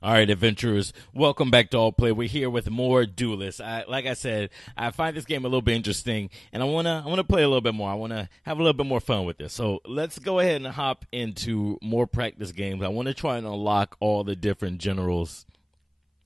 All right, adventurers, welcome back to Alt Play. We're here with more Duelysts. I, like I said, I find this game a little bit interesting, and I wanna I wanna play a little bit more. I wanna have a little bit more fun with this. So let's go ahead and hop into more practice games. I want to try and unlock all the different generals.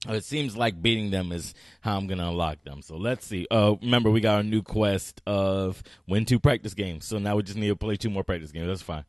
It seems like beating them is how I'm gonna unlock them. So let's see. Uh, remember we got our new quest of win two practice games. So now we just need to play two more practice games. That's fine.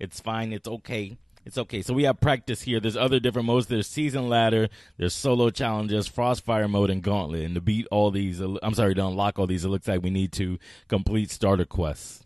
It's fine. It's okay. It's okay. So we have practice here. There's other different modes. There's season ladder. There's solo challenges, crossfire mode, and gauntlet. And to beat all these, I'm sorry, to unlock all these, it looks like we need to complete starter quests.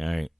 All right.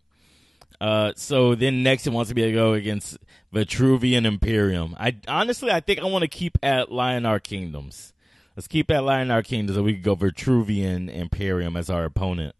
Uh, so then next it wants to be to go against Vetruvian Imperium. I honestly, I think I want to keep at Lyonar Kingdoms. Let's keep at Lyonar Kingdoms, so we can go Vetruvian Imperium as our opponent.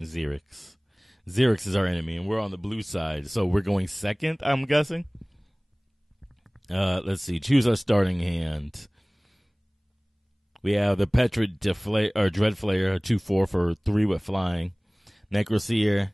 Zirix. Zirix is our enemy, and we're on the blue side, so we're going second. I'm guessing. Uh, let's see. Choose our starting hand. We have the Petra Defla- or Dreadflayer, two four for three with flying. Necroseer,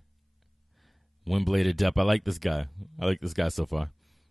Windblade Adept. I like this guy. I like this guy so far.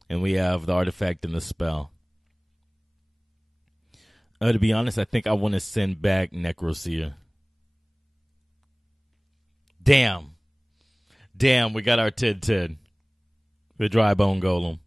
And we have the artifact and the spell. Uh, to be honest, I think I want to send back Necroseer. Damn. Damn, we got our Tid Tid. The dry bone golem.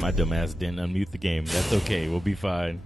My dumbass didn't unmute the game. That's okay. We'll be fine.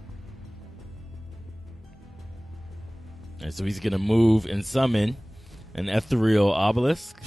And so he's gonna move and summon an ethereal obelisk.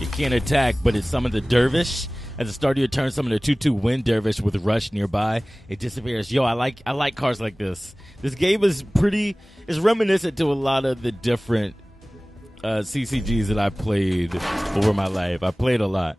You can't attack, but it summoned the dervish. At the start of your turn, summon a two-two wind dervish with rush nearby. It disappears. Yo, I like I like cards like this. This game is pretty. It's reminiscent to a lot of the different uh, CCGs that I played over my life. I played a lot.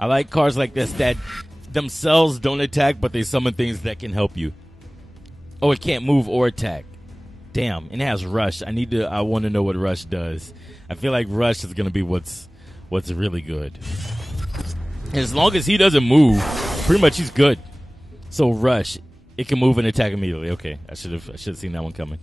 I like cards like this that themselves don't attack, but they summon things that can help you. Oh, it can't move or attack. Damn, it has rush. I need to. I want to know what rush does. I feel like rush is going to be what's what's really good. As long as he doesn't move, pretty much he's good. So rush, it can move and attack immediately. Okay, I should have I should have seen that one coming.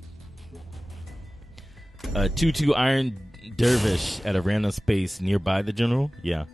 Uh, two two Iron Dervish at a random space nearby the general. Yeah.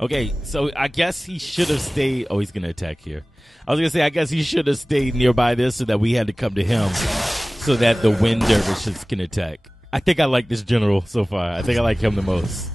Okay, so I guess he should have stayed. Oh, he's gonna attack here. I was gonna say I guess he should have stayed nearby this so that we had to come to him, so that the Wind Dervishes can attack. I think I like this general so far. I think I like him the most.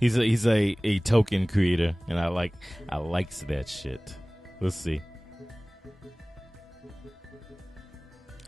He's a he's a, a token creator, and I like I likes that shit. Let's see.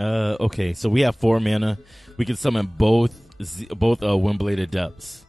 Uh, okay, so we have four mana. We can summon both both uh, Windblade Adepts.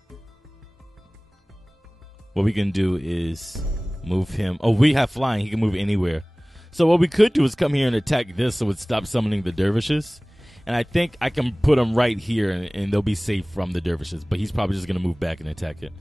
What we can do is move him. Oh, we have flying. He can move anywhere. So what we could do is come here and attack this, so it stops summoning the dervishes. And I think I can put him right here, and, and they'll be safe from the dervishes. But he's probably just going to move back and attack it.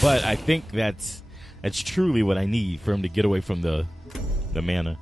But I think that's that's truly what I need for him to get away from the the mana.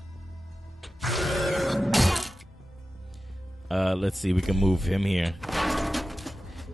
Uh, let's see, we can move him here.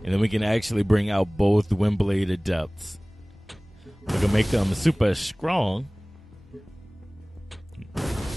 And then we can actually bring out both Windblade Adepts. We can make them super strong.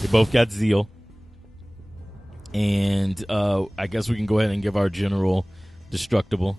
They both got Zeal. And uh, I guess we can go ahead and give our general Destructible.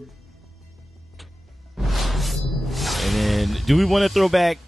Do we want to throw back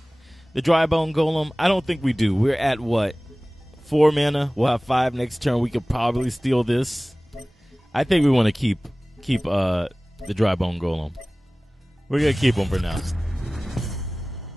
the dry bone golem? I don't think we do. We're at what? Four mana. We'll have five next turn. We could probably steal this. I think we want to keep keep uh, the dry bone golem. We're gonna keep him for now.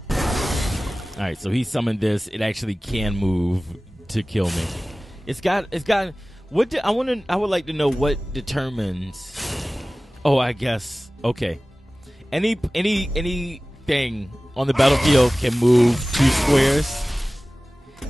All right, so he summoned this. It actually can move to kill me. It's got it's got what do, I want to I would like to know what determines. Oh, I guess okay. Any any any anything on the battlefield can move two squares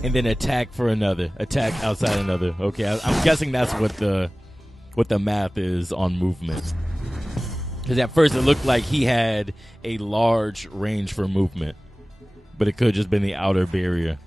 and then attack for another. Attack outside another. Okay, I, I'm guessing that's what the what the math is on movement. Because at first it looked like he had a large range for movement, but it could just been the outer barrier.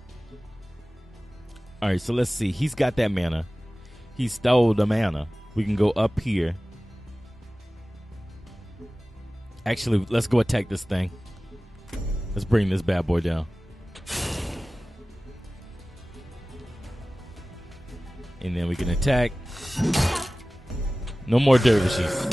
All right, so let's see. He's got that mana. He stole the mana. We can go up here. Actually, let's go attack this thing. Let's bring this bad boy down. and then we can attack. No more dervishes.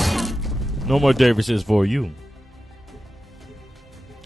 No more dervishes for you.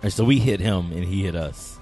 So we hit him and he hit us.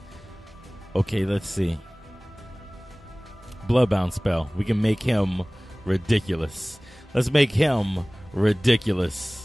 Okay, let's see. Bloodbound spell. We can make him ridiculous. Let's make him ridiculous.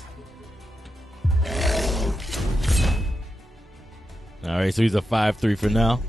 All right, so he's a 5 3 for now.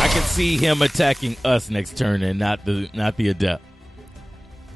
I can see him attacking us next turn and not the not the adept.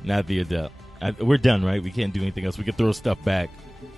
Not the adept. I, we're done, right? We can't do anything else. We can throw stuff back.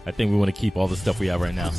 I think we want to keep all the stuff we have right now.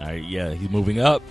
All right, yeah, he's moving up.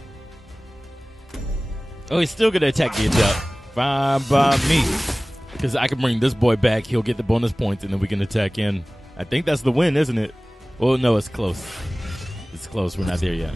Oh, he's still gonna attack the adept. Fine by me, because I can bring this boy back. He'll get the bonus points, and then we can attack in. I think that's the win, isn't it? Oh no, it's close. It's close. We're not there yet.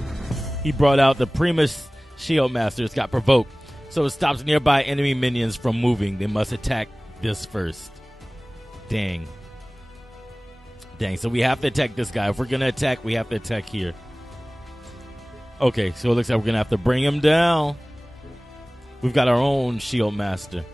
He brought out the Primus Shield Master. It's got provoked, so it stops nearby enemy minions from moving. They must attack this first. Dang. Dang. So we have to attack this guy. If we're gonna attack, we have to attack here. Okay, so it looks like we're gonna have to bring him down. We've got our own shield master.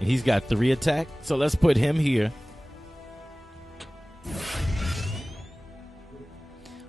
And he's got three attack. So let's put him here.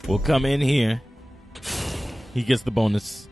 We'll come in here. He gets the bonus.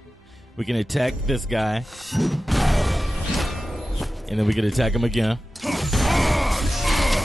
We can attack this guy. And then we can attack him again.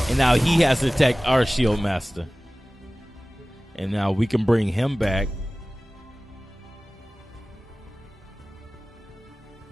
And now he has to attack our shield master. And now we can bring him back.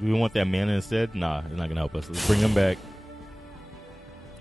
We want that mana instead? Nah, it's not gonna help us. Let's bring him back.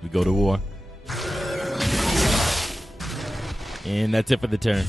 We go to war. And that's it for the turn.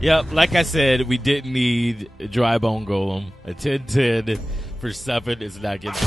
Yep, like I said, we didn't need a dry bone golem. A 10 10 for 7 is not getting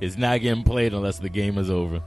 It's not getting played unless the game is over.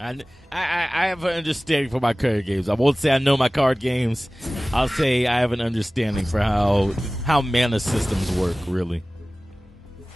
I, I, I have an understanding for my card games. I won't say I know my card games. I'll say I have an understanding for how how mana systems work, really.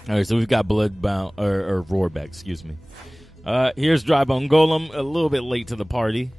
All right, so we've got Bloodbound or, or Roarback, excuse me. Uh, here's Drybone Golem, a little bit late to the party,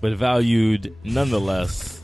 but valued nonetheless.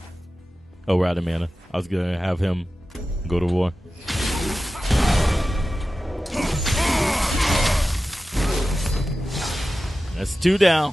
Oh, we're out of mana. I was gonna have him go to war. That's two down.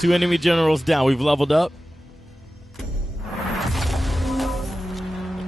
Two enemy generals down. We've leveled up.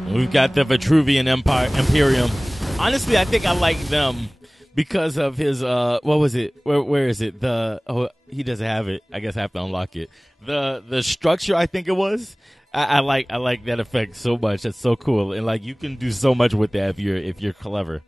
We've got the Vetruvian Empire Imperium. Honestly, I think I like them because of his uh what was it? Where where is it? The oh he doesn't have it. I guess I have to unlock it. The the structure I think it was. I, I like I like that effect so much. That's so cool. And like you can do so much with that if you're if you're clever.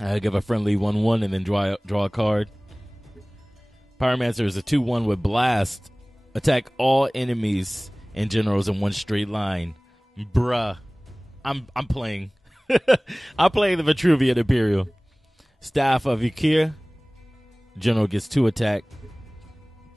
I give a friendly one one and then draw draw a card. Pyromancer is a two one with blast. Attack all enemies and generals in one straight line. Bruh. I'm I'm playing. I'm playing the Vetruvian Imperial. Staff of Ykir. General gets two attack.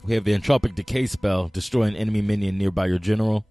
We have the Entropic Decay spell. Destroy an enemy minion nearby your general.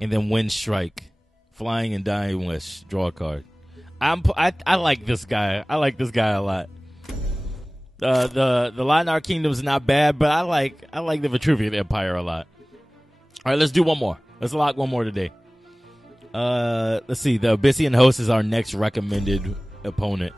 And then Wind Shrike. Flying and Dying Wish. Draw a card. I'm I, I like this guy. I like this guy a lot. Uh, the the Kingdom is not bad, but I like I like the Vetruvian Empire a lot. All right, let's do one more. Let's lock one more today. Uh, let's see. The Abyssian host is our next recommended opponent.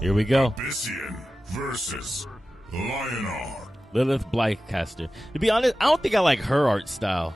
Here we go. Abyssian versus Lyonar. Lilithe Blightchaser. To be honest, I don't think I like her art style.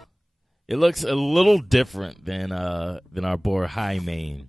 It looks a little different than uh than our boy Highmane.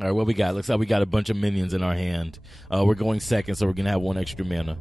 All right, what we got? Looks like we got a bunch of minions in our hand. Uh, we're going second, so we're gonna have one extra mana.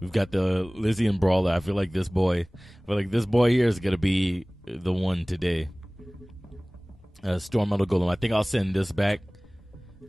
We've got the Lysian Brawler. I feel like this boy, I feel like this boy here is gonna be the one today. Uh, Storm Metal Golem. I think I'll send this back.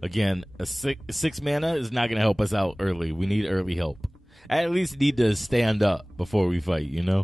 Again, a six, six mana is not gonna help us out early. We need early help. I at least need to stand up before we fight. You know.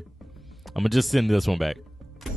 I'm gonna just send this one back. All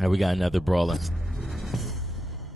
right, we got another brawler.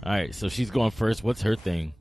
All right, so she's going first. What's her thing?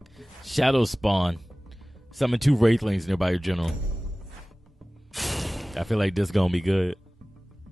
Shadow spawn. Summon two wraithlings nearby your general. I feel like this gonna be good.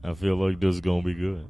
I feel like this gonna be good.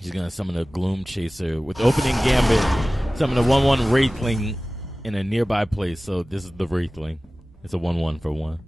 She's gonna summon a Gloom Chaser with opening Gambit. Summon a one-one Wraithling in a nearby place. So this is the Wraithling. It's a one-one for one.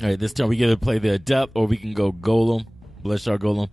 All right, this turn we get to play the Adept, or we can go Golem, Bloodshard Golem.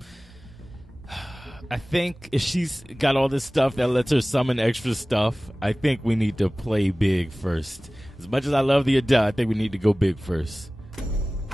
I think if she's got all this stuff that lets her summon extra stuff, I think we need to play big first. As much as I love the Adept, I think we need to go big first.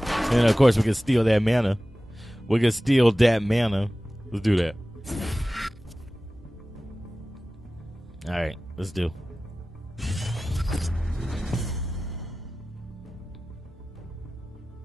And of course, we can steal that mana. We can steal that mana. Let's do that. All right, let's do.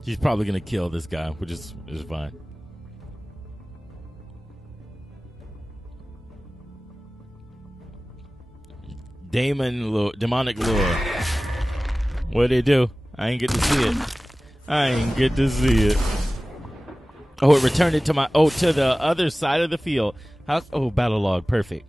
She's probably gonna kill this guy, which is is fine. Damon lure, demonic lure. What they do? I ain't get to see it. I ain't get to see it. Oh, it returned it to my oh to the other side of the field. How oh battle log perfect.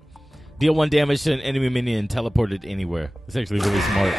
Deal one damage to an enemy minion teleported anywhere. It's actually really smart.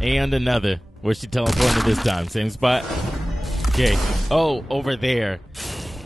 And another. Where's she teleporting this time? Same spot. Okay. Oh, over there.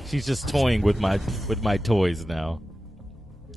She's just toying with my with my toys now.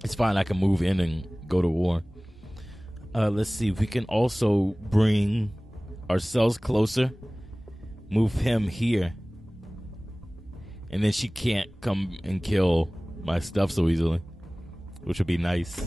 It's fine. I can move in and go to war. Uh, let's see if we can also bring ourselves closer. Move him here. And then she can't come and kill my stuff so easily, which would be nice.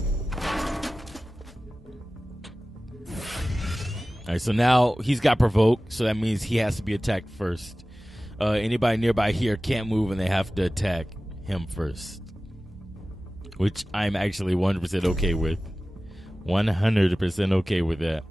All right, so now he's got provoke, so that means he has to be attacked first. Uh, anybody nearby here can't move, and they have to attack him first, which I'm actually 100% okay with. 100% okay with that.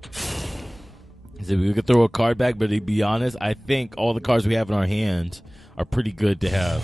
So we could throw a card back, but to be honest, I think all the cards we have in our hand are pretty good to have.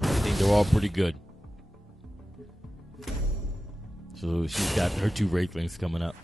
I think they're all pretty good. So she's got her two Wraithlings coming up.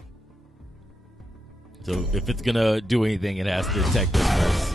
So if it's gonna do anything, it has to attack this first.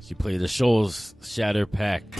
She played the Shoals Shatter Pact.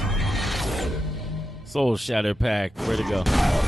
Soul Shatter Pact. Where to go?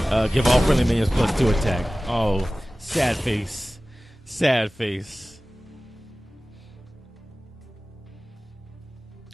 Uh, give all friendly minions plus two attack. Oh, sad face. Sad face.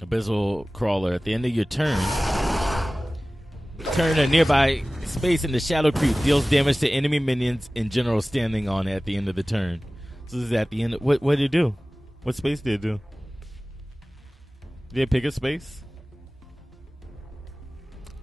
Abyssal Crawler. At the end of your turn, turn a nearby space into Shadow Creep deals damage to enemy minions in general standing on it at the end of the turn. So this is at the end. Of, what what did it do? What space did it do? Did it pick a space?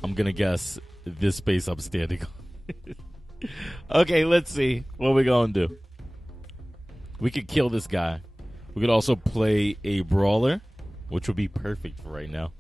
I'm gonna guess this space I'm standing on. okay, let's see what we gonna do. We could kill this guy. We could also play a brawler, which would be perfect for right now.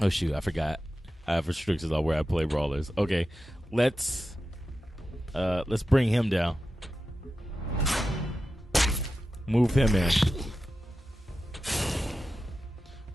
Oh shoot, I forgot. I have restrictions on where I play brawlers. Okay, let's uh let's bring him down. Move him in.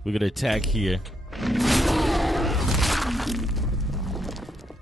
We're gonna attack here.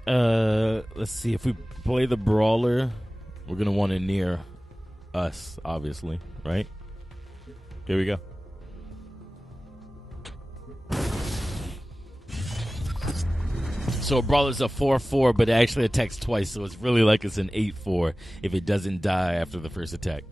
Uh, let's see. If we play the brawler, we're gonna want to near us, obviously, right? Here we go. So a brawler's a four four, but it actually attacks twice, so it's really like it's an eight four if it doesn't die after the first attack.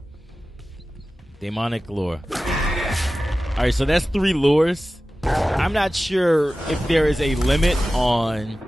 Demonic lure. All right, so that's three lures. I'm not sure if there is a limit on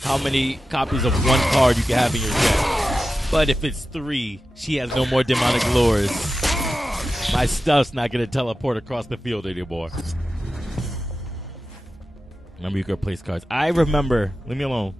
how many copies of one card you can have in your deck. But if it's three, she has no more demonic lures. My stuff's not gonna teleport across the field anymore. Remember, you could place cards. I remember. Leave me alone.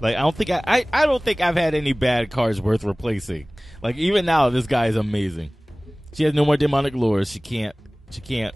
Like I don't think I, I I don't think I've had any bad cards worth replacing. Like even now, this guy is amazing. She has no more demonic lures. She can't she can't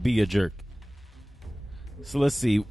be a jerk. So let's see.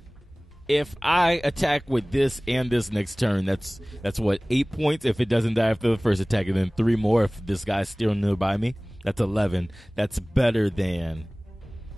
If I attack with this and this next turn, that's that's what eight points. If it doesn't die after the first attack, and then three more if this guy's still nearby me. That's eleven. That's better than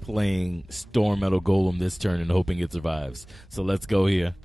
playing Storm Metal Golem this turn and hoping it survives. So let's go here.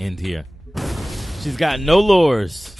End here. She's got no lures.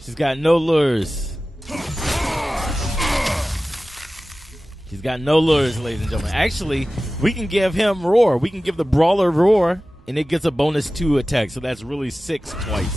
She's got no lures. She's got no lures, ladies and gentlemen. Actually, we can give him roar. We can give the brawler roar, and it gets a bonus two attack. So that's really six twice.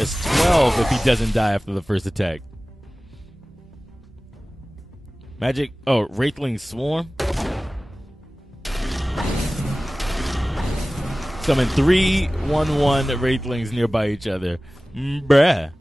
It's twelve if he doesn't die after the first attack. Magic. Oh, Wraithling Swarm. Summon three one one Wraithlings nearby each other. Mm, bruh.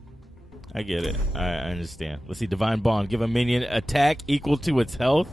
I get it. I, I understand. Let's see. Divine Bond. Give a minion attack equal to its health.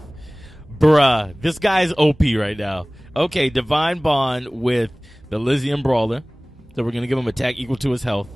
Bruh. This guy's OP right now. Okay, Divine Bond with the Lysian Brawler. So we're going to give him attack equal to his health.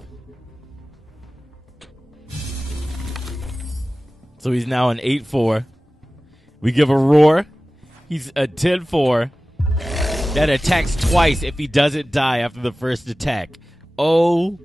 So he's now an 8 4. We give a roar. He's a 10 4 that attacks twice if he doesn't die after the first attack. OP.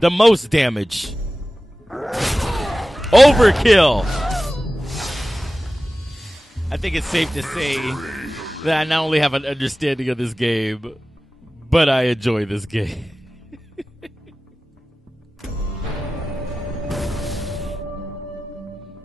The most damage. Overkill. I think it's safe to say that I not only have an understanding of this game, but I enjoy this game.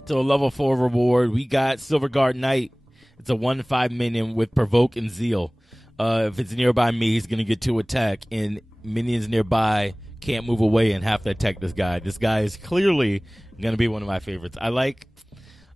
to a level four reward, we got Silver Guard Knight. It's a one five minion with provoke and zeal. Uh, if it's nearby me, he's gonna get two attack, and minions nearby can't move away and have to attack this guy. This guy is clearly gonna be one of my favorites. I like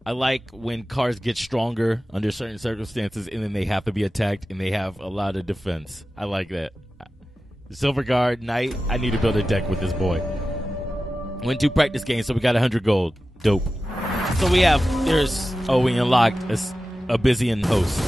I like when cars get stronger under certain circumstances and then they have to be attacked and they have a lot of defense. I like that. Silver Guard, Knight, I need to build a deck with this boy. Went to practice games, so we got 100 gold. Dope. So we have, there's, oh, we unlocked a, Abyssian host.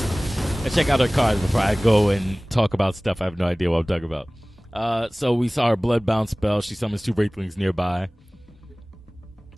Let's check out our cards before I go and talk about stuff I have no idea what I'm talking about. Uh, so we saw her Bloodbound spell. She summons two Wraithlings nearby.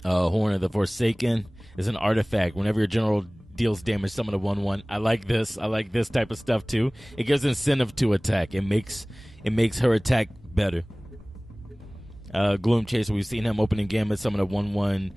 Uh, Horn of the Forsaken is an artifact. Whenever your general deals damage, summon a one-one. I like this. I like this type of stuff too. It gives incentive to attack. It makes it makes her attack better. Uh, Gloom Chaser, we've seen him opening Gambit, summon a one-one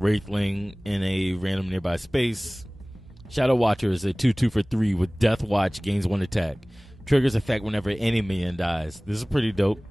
Wraithling in a random nearby space. Shadow Watcher is a two-two for three with Death Watch, gains one attack. Triggers effect whenever any minion dies. This is pretty dope.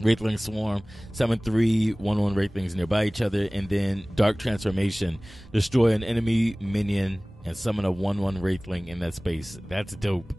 Wraithling Swarm, summon three one one Wraithlings nearby each other, and then Dark Transformation, destroy an enemy minion and summon a one one Wraithling in that space. That's dope.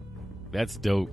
That's dope.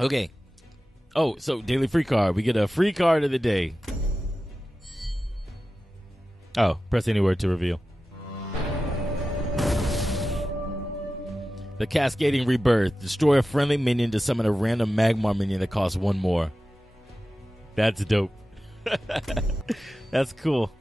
Okay. Oh, so daily free card. We get a free card of the day. Oh, press anywhere to reveal. The Cascading Rebirth. Destroy a friendly minion to summon a random Magmar minion that costs one more. That's dope. That's cool.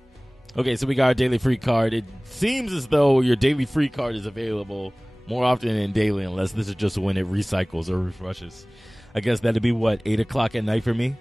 Okay, so we got our daily free card. It seems as though your daily free card is available more often than daily, unless this is just when it recycles or refreshes. I guess that'd be what, 8 o'clock at night for me?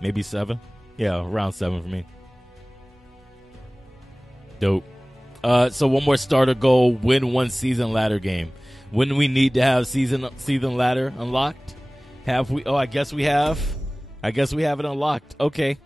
Maybe 7? Yeah, around 7 for me. Dope. Uh, so one more starter goal: win one season ladder game. When we need to have season season ladder unlocked, have we? Oh, I guess we have. I guess we have it unlocked. Okay,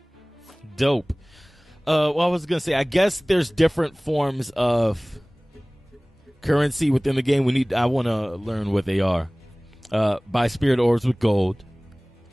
dope. Uh, well, I was gonna say, I guess there's different forms of currency within the game. We need. I want to learn what they are. Uh, buy spirit orbs with gold,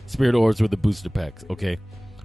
spirit orbs with the booster packs. Okay,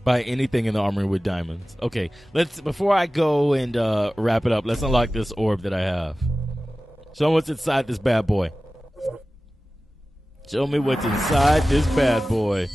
buy anything in the armory with diamonds. Okay, let's before I go and uh, wrap it up, let's unlock this orb that I have. Show me what's inside this bad boy. Show me what's inside this bad boy.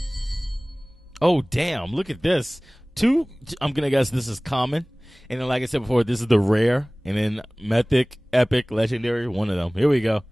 Oh damn! Look at this. Two. I'm gonna guess this is common, and then like I said before, this is the rare, and then mythic, epic, legendary. One of them. Here we go.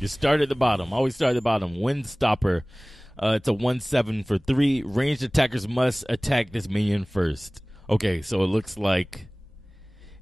You start at the bottom. Always start at the bottom. Windstopper. Uh, it's a one seven for three. Ranged attackers must attack this minion first. Okay, so it looks like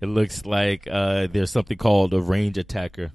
it looks like uh, there's something called a range attacker.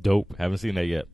Dope. Haven't seen that yet.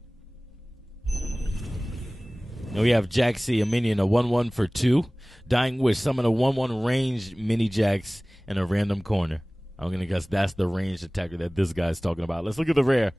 And we have Jaxi, a minion, a one one for two. Dying Wish, summon a one one range mini Jax in a random corner. I'm gonna guess that's the ranged attacker that this guy's talking about. Let's look at the rare.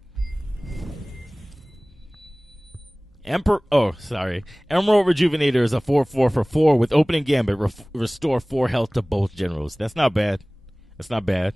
Emperor. Oh, sorry. Emerald Rejuvenator is a four four for four with opening gambit. Re- restore four health to both generals. That's not bad. That's not bad.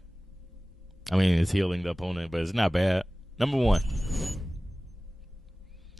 I mean, it's healing the opponent, but it's not bad. Number one.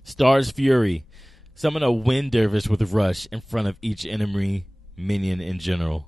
Stars Fury. Summon a Wind Dervish with Rush in front of each enemy minion in general.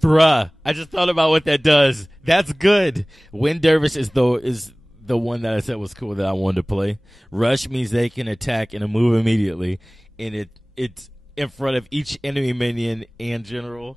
Bruh, I just thought about what that does. That's good. Wind Dervish is the is the one that I said was cool that I wanted to play. Rush means they can attack and move immediately, and it it's in front of each enemy minion and general.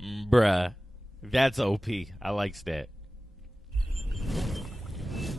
Bruh, that's OP. I likes that.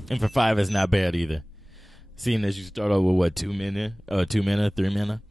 And for five, it's not bad either. Seeing as you start out with what two mana, uh, two mana, three mana.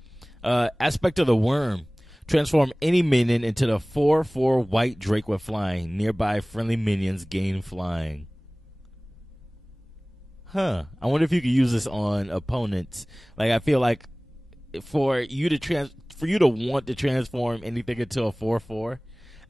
Uh, aspect of the worm. Transform any minion into the 4 4 white Drake with flying. Nearby friendly minions gain flying. Huh. I wonder if you could use this on opponents. Like, I feel like for you to trans for you to want to transform anything into a 4 4,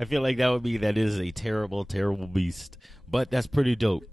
I feel like that would be that is a terrible, terrible beast. But that's pretty dope.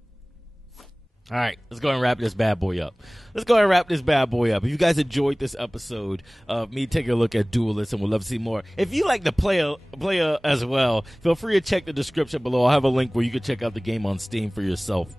All right, let's go and wrap this bad boy up. Let's go and wrap this bad boy up. If you guys enjoyed this episode of me taking a look at Duelyst and would love to see more, if you like the player player as well, feel free to check the description below. I'll have a link where you can check out the game on Steam for yourself.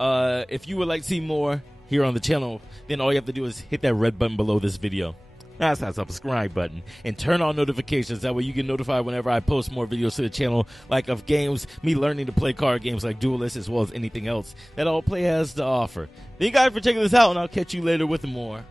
Uh, if you would like to see more here on the channel, then all you have to do is hit that red button below this video. That's that subscribe button and turn on notifications. That way you get notified whenever I post more videos to the channel, like of games, me learning to play card games like Duelyst, as well as anything else that Alt Play has to offer. Thank you guys for checking this out, and I'll catch you later with more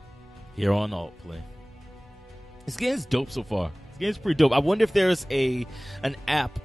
here on Alt Play. This game's dope so far. This game's pretty dope. I wonder if there's a an app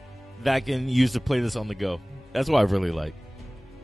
that I can use to play this on the go. That's what I really like.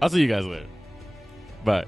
I'll see you guys later. Bye.